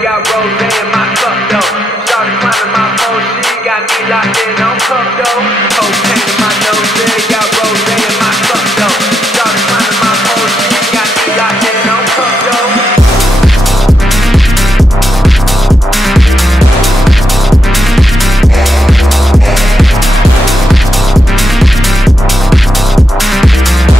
got rose in my fuck though. Started climbing my phone, she got me locked in.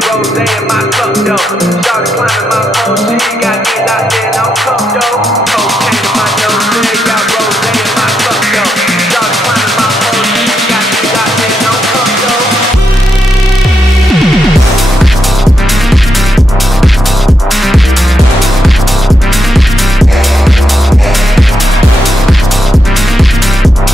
Got rose in my